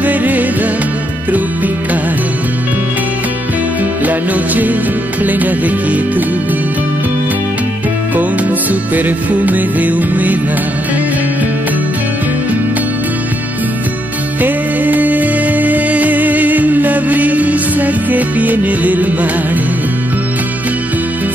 vereda tropical, la noche plena de quietud, con su perfume de humedad. En la brisa que viene del mar,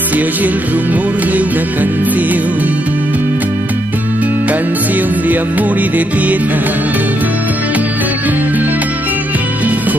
se oye el rumor de una canción, canción de amor y de piedad.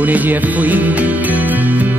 Con ella fui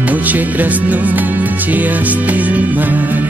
noche tras noche hasta el mar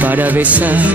para besar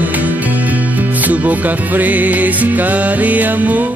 su boca fresca de amor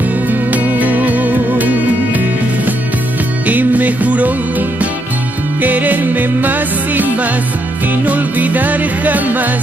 y me juró quererme más y más y no olvidar jamás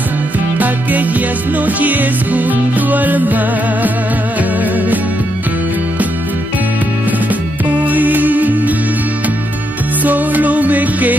aquellas noches junto al mar.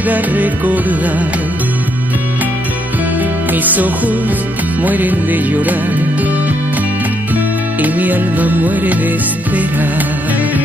Queda recordar. Mis ojos mueren de llorar y mi alma muere de esperar.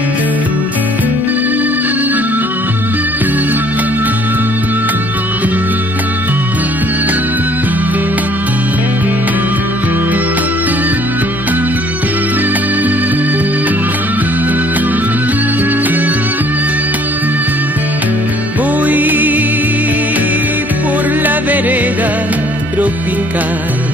Tropical,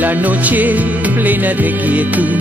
la noche plena de quietud,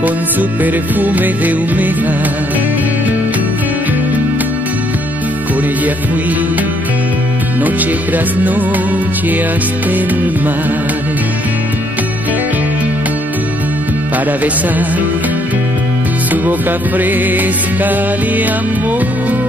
con su perfume de humedad. Con ella fui noche tras noche hasta el mar, para besar su boca fresca de amor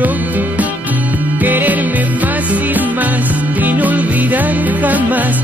me juró quererme más y más y no olvidar jamás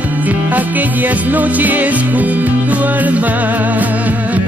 aquellas noches junto al mar.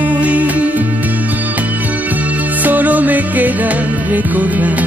Hoy solo me queda recordar,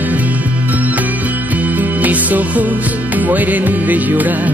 mis ojos mueren de llorar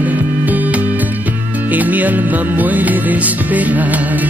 y mi alma muere de esperar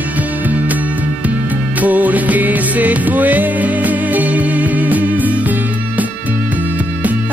porque se fue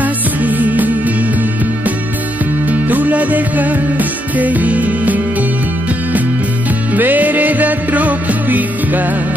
así. Tú la dejaste ir, vereda tropical,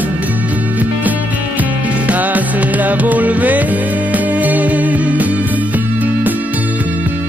hazla volver.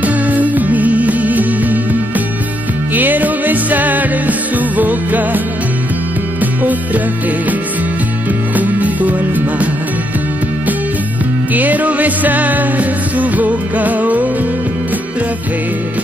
a mí. Quiero besar su boca otra vez besar su boca otra vez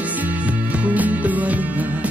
junto al mar.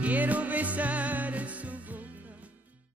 Quiero besar.